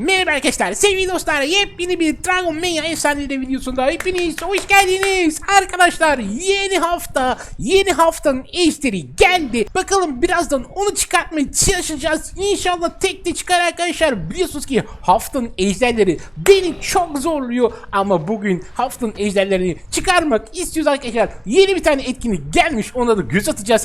Merhaba arkadaşlar, sevgili dostlar, yepyeni bir Dragon Mania efsaneleri videosunda hepiniz hoş geldiniz. Arkadaşlar yeni hafta, yeni haftanın ejderi geldi. Bakalım birazdan onu çıkartmaya çalışacağız. İnşallah tek de çıkar arkadaşlar. Biliyorsunuz ki haftanın ejderleri beni çok zorluyor. Ama bugün haftanın ejderlerini çıkarmak istiyoruz arkadaşlar. Yeni bir tane etkinlik gelmiş, ona da göz atacağız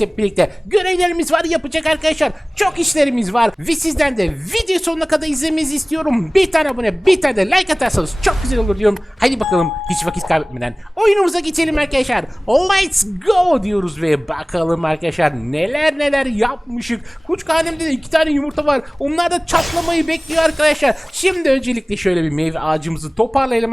hep birlikte. Görevlerimiz var yapacak arkadaşlar. Çok işlerimiz var ve sizden de video sonuna kadar izlemenizi istiyorum. Bir tane abone, bir tane de like atarsanız çok güzel olur diyorum. Hadi bakalım hiç vakit kaybetmeden oyunumuza geçelim arkadaşlar. Let's go diyoruz ve bakalım arkadaşlar neler neler yapmışık. Kuçkanemde de iki tane yumurta var. Onlar da çatlamayı bekliyor arkadaşlar. Şimdi öncelikle şöyle bir meyve ağacımızı toparlayalım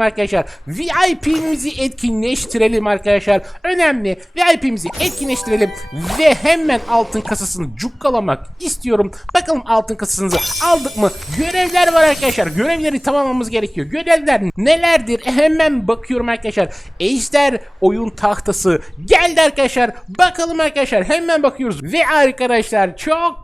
arkadaşlar. VIP'mizi etkinleştirelim arkadaşlar. Önemli. VIP'mizi etkinleştirelim ve hemen altın kasasını cukkalamak istiyorum. Bakalım altın kasasınızı aldık mı? Görevler var arkadaşlar. Görevleri tamamlamamız gerekiyor. Görevler nelerdir? Hemen bakıyorum arkadaşlar. Ejder oyun tahtası geldi arkadaşlar. Bakalım arkadaşlar. Hemen bakıyoruz. Ve arkadaşlar çok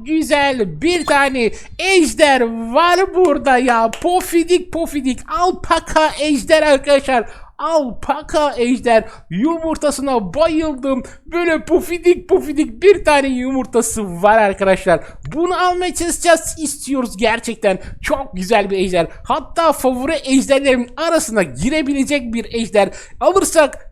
güzel bir tane ejder var burada ya. Pofidik pofidik alpaka ejder arkadaşlar. Alpaka ejder yumurtasına bayıldım. Böyle pufidik pufidik bir tane yumurtası var arkadaşlar. Bunu almaya çalışacağız istiyoruz gerçekten. Çok güzel bir ejder. Hatta favori ejderlerin arasına girebilecek bir ejder. Alırsak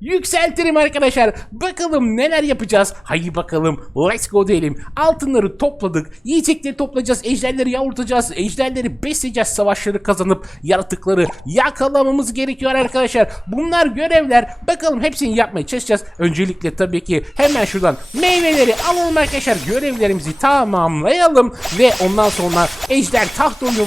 yükseltirim arkadaşlar. Bakalım neler yapacağız. Haydi bakalım let's go diyelim. Altınları topladık. Yiyecekleri toplayacağız. Ejderleri yavurtacağız. Ejderleri besleyeceğiz. Savaşları kazanıp yaratıkları yakalamamız gerekiyor arkadaşlar. Bunlar görevler. Bakalım hepsini yapmaya çalışacağız. Öncelikle tabii ki hemen şuradan meyveleri alalım arkadaşlar. Görevlerimizi tamamlayalım ve ondan sonra ejder taht oyunu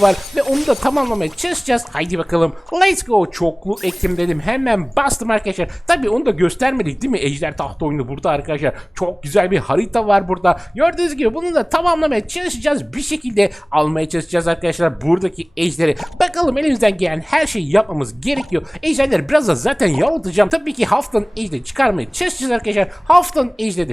var ve onu da tamamlamaya çalışacağız. Haydi bakalım. Let's go. Çoklu ekim dedim. Hemen bastım arkadaşlar. Tabii onu da göstermedik değil mi? Ejder taht oyunu burada arkadaşlar. Çok güzel bir harita var burada. Gördüğünüz gibi bunu da tamamlamaya çalışacağız. Bir şekilde almaya çalışacağız arkadaşlar. Buradaki ejderi. Bakalım elimizden gelen her şeyi yapmamız gerekiyor. Ejderleri biraz da zaten yalıtacağım. Tabii ki haftanın ejderi çıkarmaya çalışacağız arkadaşlar. Haftanın ejderi de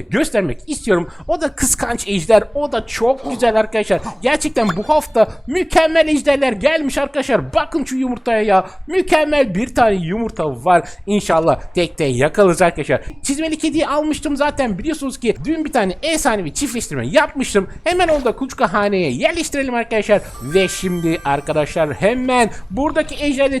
göstermek istiyorum. O da kıskanç ejder. O da çok güzel arkadaşlar. Gerçekten bu hafta mükemmel ejderler gelmiş arkadaşlar. Bakın şu yumurtaya ya. Mükemmel bir tane yumurta var. İnşallah tek tek yakalarız arkadaşlar. Çizmeli kediyi almıştım zaten biliyorsunuz ki dün bir tane efsanevi çiftleştirme yapmıştım. Hemen onu da Kuçkahane'ye yerleştirelim arkadaşlar. Ve şimdi arkadaşlar hemen buradaki ejderleri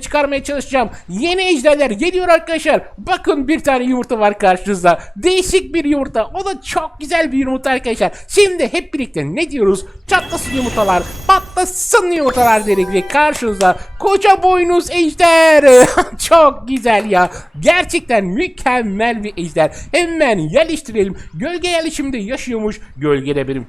çıkarmaya çalışacağım. Yeni ejderler geliyor arkadaşlar. Bakın bir tane yumurta var karşınızda. Değişik bir yumurta. O da çok güzel bir yumurta arkadaşlar. Şimdi hep birlikte ne diyoruz? Çatlasın yumurtalar, patlasın yumurtalar dedik karşınızda koca boynuz ejder. çok güzel ya. Gerçekten mükemmel bir ejder. Hemen yerleştirelim. Gölge yerleşiminde yaşıyormuş. Gölgede benim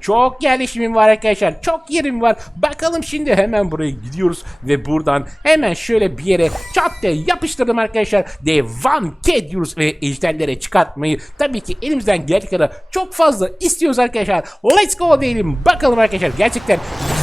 çok yerleşimim var arkadaşlar. Çok yerim var. Bakalım şimdi hemen buraya gidiyoruz ve buradan hemen şöyle bir yere çat yapıştırdım arkadaşlar. Devam ediyoruz ve ejderlere çıkartmayı tabii ki elimizden geldiği kadar çok fazla istiyoruz arkadaşlar. Let's go diyelim. Bakalım arkadaşlar gerçekten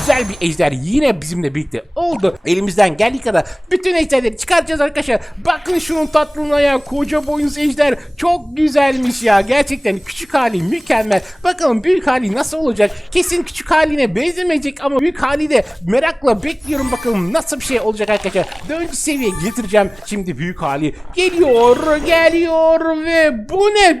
güzel bir ejder yine bizimle birlikte oldu. Elimizden geldiği kadar bütün ejderleri çıkartacağız arkadaşlar. Bakın şunun tatlılığına ya koca boyunuz ejder çok güzelmiş ya. Gerçekten küçük hali mükemmel. Bakalım büyük hali nasıl olacak? Kesin küçük haline benzemeyecek ama büyük hali de merakla bekliyorum bakalım nasıl bir şey olacak arkadaşlar. Dördüncü seviye getireceğim. Şimdi büyük hali geliyor geliyor ve bu ne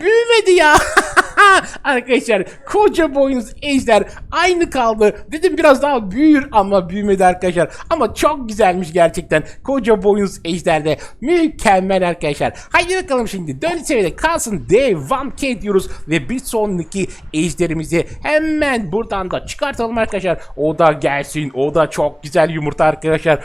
büyümedi ya. arkadaşlar koca boyunuz ejder aynı kaldı. Dedim biraz daha büyür ama büyümedi arkadaşlar. Ama çok güzelmiş gerçekten. Koca boyunuz ejderde mükemmel arkadaşlar. Haydi bakalım şimdi 4 seviyede kalsın devam ediyoruz ve bir sonraki ejderimizi hemen buradan da çıkartalım arkadaşlar. O da gelsin. O da çok güzel yumurta arkadaşlar.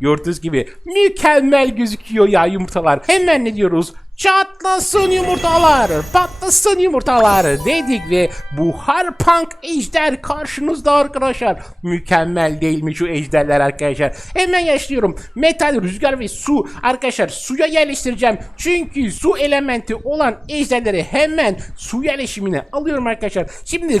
Gördüğünüz gibi mükemmel gözüküyor ya yumurtalar. Hemen ne diyoruz? Çatlasın yumurtalar, patlasın yumurtalar dedik ve buhar punk ejder karşınızda arkadaşlar. Mükemmel değil mi şu ejderler arkadaşlar? Hemen yaşlıyorum. Metal, rüzgar ve su. Arkadaşlar suya yerleştireceğim. Çünkü su elementi olan ejderleri hemen su yerleşimine alıyorum arkadaşlar. Şimdi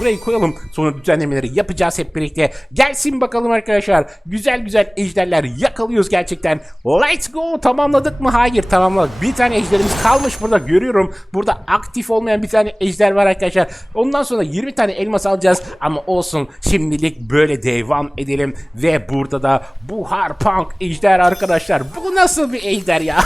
burayı koyalım. Sonra düzenlemeleri yapacağız hep birlikte. Gelsin bakalım arkadaşlar. Güzel güzel ejderler yakalıyoruz gerçekten. Let's go. Tamamladık mı? Hayır tamamladık. Bir tane ejderimiz kalmış burada görüyorum. Burada aktif olmayan bir tane ejder var arkadaşlar. Ondan sonra 20 tane elmas alacağız. Ama olsun şimdilik böyle devam edelim. Ve burada da buhar punk ejder arkadaşlar. Bu nasıl bir ejder ya?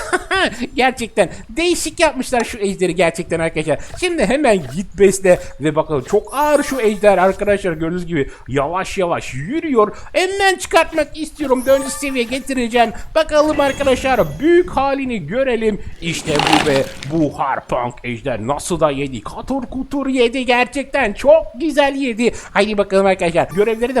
gerçekten değişik yapmışlar şu ejderi gerçekten arkadaşlar. Şimdi hemen git besle ve bakalım çok ağır şu ejder arkadaşlar gördüğünüz gibi yavaş yavaş yürüyor. Hemen çıkartmak istiyorum. Dördüncü seviye getireceğim. Bakalım arkadaşlar büyük halini görelim. İşte bu ve bu harpunk ejder nasıl da yedi. Katur kutur yedi gerçekten. Çok güzel yedi. Haydi bakalım arkadaşlar. Görevleri de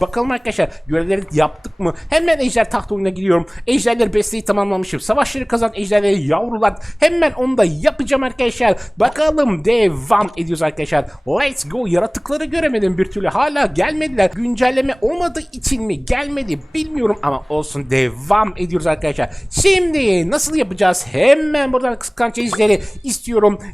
bakalım arkadaşlar. Görevleri yaptık mı? Hemen ejder taht oyununa giriyorum. Ejderleri besleyi tamamlamışım. Savaşları kazan ejderleri yavrular. Hemen onu da yapacağım arkadaşlar. Bakalım devam ediyoruz arkadaşlar. Let's go. Yaratıkları göremedim bir türlü. Hala gelmediler. Güncelleme olmadığı için mi gelmedi bilmiyorum ama olsun devam ediyoruz arkadaşlar. Şimdi nasıl yapacağız? Hemen buradan kıskanç ejderi istiyorum.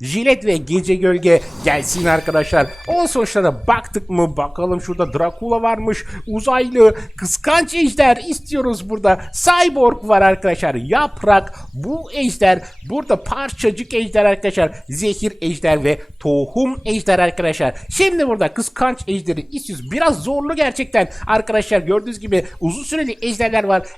Jilet ve gece gölge gelsin arkadaşlar. O sonuçlara baktık mı? Bakalım şurada Dracula varmış. Uzaylı kıskanç ejder istiyoruz burada. Cyborg var arkadaşlar. Yaprak bu ejder. Burada parçacık ejder arkadaşlar. Zehir ejder ve tohum ejder arkadaşlar. Şimdi burada kıskanç ejderi istiyoruz. Biraz zorlu gerçekten. Arkadaşlar gördüğünüz gibi uzun süreli ejderler var.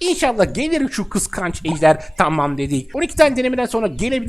İnşallah gelir şu kıskanç ejder. Tamam dedik. 12 tane denemeden sonra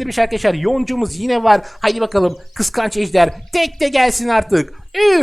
gelebilirmiş arkadaşlar. Yoncumuz yine var. Haydi bakalım kıskanç ejder. Tek de gelsin artık.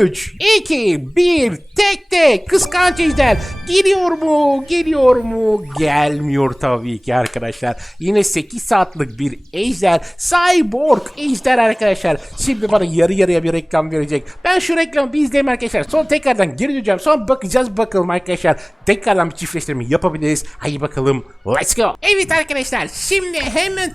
3, 2, 1, tek tek kıskanç ejder. Geliyor mu? Geliyor mu? Gelmiyor tabii ki arkadaşlar. Yine 8 saatlik bir ejder. Cyborg ejder arkadaşlar. Şimdi bana yarı yarıya bir reklam verecek. Ben şu reklamı bir izleyeyim arkadaşlar. Sonra tekrardan geri döneceğim. Sonra bakacağız bakalım arkadaşlar. Tekrardan bir çiftleştirme yapabiliriz. Haydi bakalım. Let's go. Evet arkadaşlar. Şimdi hemen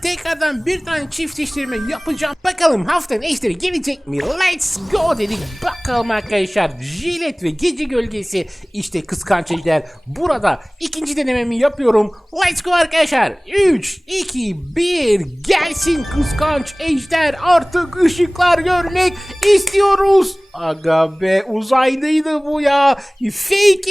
tekrardan bir tane çiftleştirme yapacağım. Bakalım haftanın ejderi gelecek mi? Let's go dedik. Bakalım arkadaşlar. Jilet ve gece gölgesi. işte kıskanç ejder. Burada ikinci denememi yapıyorum. Let's go arkadaşlar. 3, 2, 1. Gelsin kıskanç ejder. Artık ışıklar görmek istiyoruz. Aga be uzaylıydı bu ya. Fake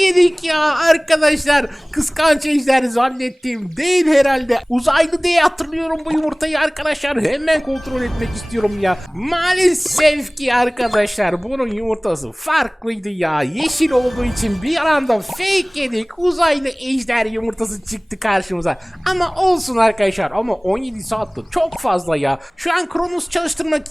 yedik ya arkadaşlar. Kıskanç ejder zannettim. Değil herhalde. Uzaylı diye hatırlıyorum bu yumurtayı arkadaşlar. Hemen kontrol etmek istiyorum ya. Maalesef ki arkadaşlar bunun yumurtası farklıydı ya. Yeşil olduğu için bir anda fake yedik. Uzaylı ejder yumurtası çıktı karşımıza. Ama olsun arkadaşlar ama 17 saatlik çok fazla ya. Şu an Kronos çalıştırmak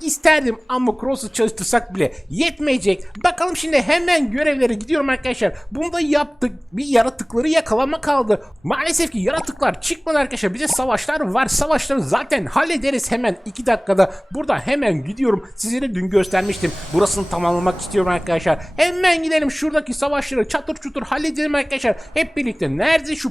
isterdim ama Kronos'u çalıştırsak bile yetmeyecek. Bakalım şimdi hemen görevlere gidiyorum arkadaşlar. Bunu da yaptık. Bir yaratıkları yakalama kaldı. Maalesef ki yaratıklar çıkmadı arkadaşlar. Bize savaşlar var. Savaşları zaten hallederiz hemen 2 dakikada. Burada hemen gidiyorum. Sizlere dün göstermiştim. Burasını tamamlamak istiyorum arkadaşlar. Hemen gidelim şuradaki savaşları çatır çutur halledelim arkadaşlar. Hep birlikte. Nerede şu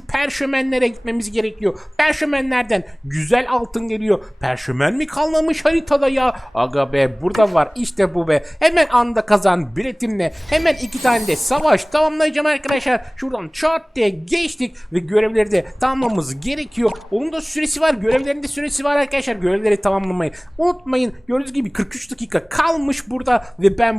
perşömenlere gitmemiz gerekiyor. Perşömenlerden güzel altın geliyor. Perşömen mi kalmamış haritada ya? Aga be burada var. İşte bu be. Hemen anda kazan biletimle. Hemen iki tane de savaş tamamlayacağım arkadaşlar. Şuradan çat diye geçtik ve görevleri de tamamlamamız gerekiyor. Onun da süresi var. Görevlerin de süresi var arkadaşlar. Görevleri tamamlamayı unutmayın. Gördüğünüz gibi 43 dakika kalmış burada ve ben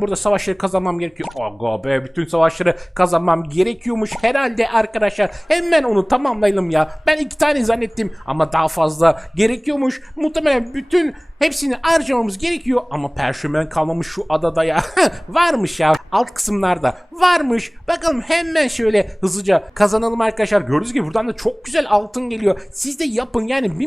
burada savaşları kazanmam gerekiyor. Aga be bütün savaşları kazanmam gerekiyormuş herhalde arkadaşlar. Hemen onu tamamlayalım ya. Ben iki tane zannettim ama daha fazla gerekiyormuş. Muhtemelen bütün hepsini harcamamız gerekiyor ama perşömen kalmamış şu adada ya. varmış ya. Alt kısımlarda varmış. Bakalım hemen şöyle hızlıca kazanalım arkadaşlar. Gördüğünüz gibi buradan da çok güzel altın geliyor. Siz de yapın yani 1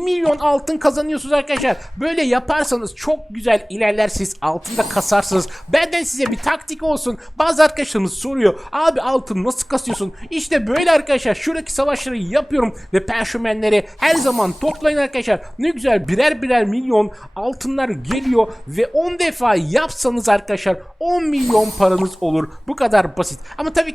milyon altın kazanıyorsunuz arkadaşlar. Böyle yaparsanız çok güzel ilerlersiniz. Altında kasarsınız. Benden size bir taktik olsun. Bazı arkadaşlarımız soruyor. Abi altın nasıl kasıyorsun? İşte böyle arkadaşlar. Şuradaki savaşları yapıyorum ve perşömenleri her zaman toplayın arkadaşlar. Ne güzel birer birer milyon altınlar geliyor ve 10 defa yapsanız arkadaşlar 10 milyon paranız olur. Bu kadar basit. Ama tabii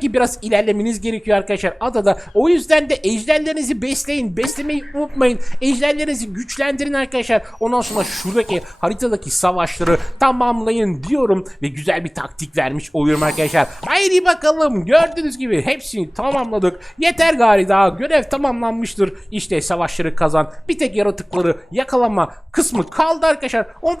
ki biraz ilerlemeniz gerekiyor arkadaşlar adada. O yüzden de ejderlerinizi besleyin. Beslemeyi unutmayın. Ejderlerinizi güçlendirin arkadaşlar. Ondan sonra şuradaki haritadaki savaşları tamamlayın diyorum ve güzel bir taktik vermiş oluyorum arkadaşlar. Haydi bakalım. Gördüğünüz gibi hepsini tamamladık. Yeter gari daha görev tamamlanmıştır. İşte savaşları kazan. Bir tek yaratıkları yakalama kısmı kaldı arkadaşlar arkadaşlar. Onu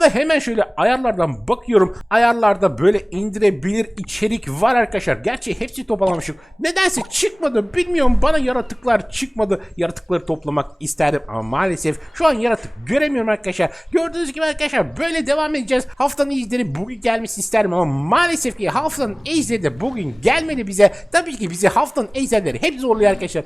da hemen şöyle ayarlardan bakıyorum. Ayarlarda böyle indirebilir içerik var arkadaşlar. Gerçi hepsi toplamışım. Nedense çıkmadı bilmiyorum bana yaratıklar çıkmadı. Yaratıkları toplamak isterdim ama maalesef şu an yaratık göremiyorum arkadaşlar. Gördüğünüz gibi arkadaşlar böyle devam edeceğiz. Haftanın ejderi bugün gelmesi isterdim ama maalesef ki haftanın ejderi de bugün gelmedi bize. Tabii ki bizi haftanın ejderleri hep zorluyor arkadaşlar.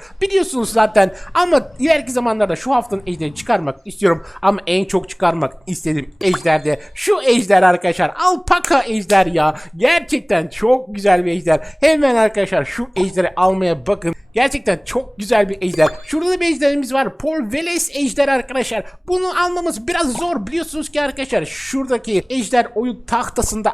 Biliyorsunuz zaten ama ileriki zamanlarda şu haftanın ejderi çıkarmak istiyorum. Ama en çok çıkarmak istediğim ejder de şu ejder arkadaşlar. Alpaka ejder ya. Gerçekten çok güzel bir ejder. Hemen arkadaşlar şu ejderi almaya bakın. Gerçekten çok güzel bir ejder. Şurada da bir ejderimiz var. Paul Veles ejder arkadaşlar. Bunu almamız biraz zor biliyorsunuz ki arkadaşlar. Şuradaki ejder oyun tahtasında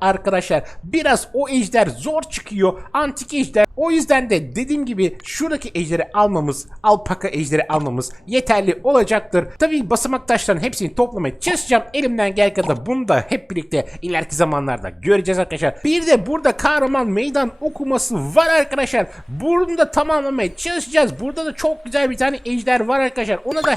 arkadaşlar. Biraz o ejder zor çıkıyor. Antik ejder. O yüzden de dediğim gibi şuradaki ejderi almamız, alpaka ejderi almamız yeterli olacaktır. Tabii basamak taşlarının hepsini toplamaya çalışacağım. Elimden gel kadar bunu da hep birlikte ileriki zamanlarda göreceğiz arkadaşlar. Bir de burada kahraman meydan okuması var arkadaşlar. Bunu da tamamlamaya çalışacağız. Burada da çok güzel bir tane ejder var arkadaşlar. Ona da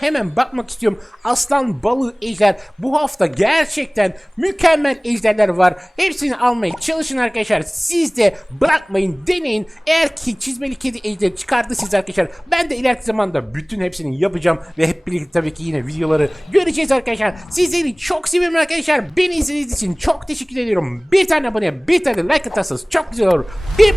hemen bakmak istiyorum. Aslan balığı ejder. Bu hafta gerçekten mükemmel ejderler var. Hepsini almaya çalışın arkadaşlar. Siz de bırakmayın deneyin. Eğer ki çizmeli kedi ejderi çıkardıysanız arkadaşlar ben de ileriki zamanda bütün hepsini yapacağım ve hep birlikte tabii ki yine videoları göreceğiz arkadaşlar. Sizleri çok seviyorum arkadaşlar. Beni izlediğiniz için çok teşekkür ediyorum. Bir tane abone, bir tane like atarsanız çok güzel olur. Bir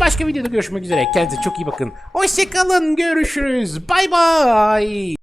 başka videoda görüşmek üzere. Kendinize çok iyi bakın. Hoşçakalın. Görüşürüz. Bay bay.